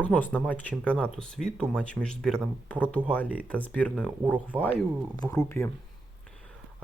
Прогноз на матч чемпіонату світу, матч між збірними Португалії та збірною Уругваю. В групі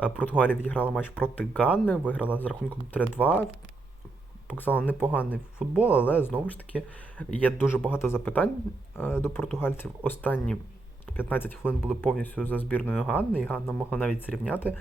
е, Португалія відіграла матч проти Ганни, виграла з рахунком 3-2. Показала непоганий футбол, але знову ж таки є дуже багато запитань е, до португальців. Останні 15 хвилин були повністю за збірною Ганни, і Ганна могла навіть зрівняти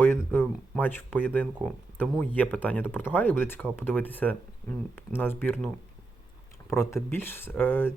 е, матч в поєдинку. Тому є питання до Португалії. Буде цікаво подивитися на збірну проти більш е,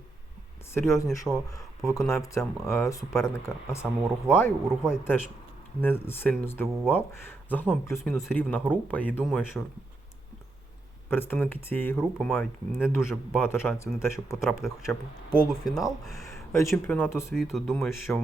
серйознішого по виконавцям е, суперника, а саме Уругваю. Уругвай теж не сильно здивував. Загалом плюс-мінус рівна група, і думаю, що представники цієї групи мають не дуже багато шансів на те, щоб потрапити хоча б в полуфінал е, чемпіонату світу. Думаю, що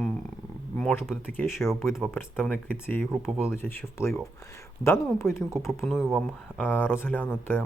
може бути таке, що обидва представники цієї групи вилетять ще в плей-офф. В даному поєдинку пропоную вам е, розглянути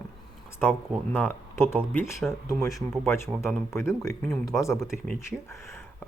ставку на тотал більше. Думаю, що ми побачимо в даному поєдинку як мінімум два забитих м'ячі.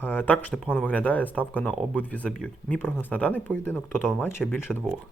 Е, Також непогано виглядає ставка на обидві заб'ють. Мій прогноз на даний поєдинок тотал матча більше двох.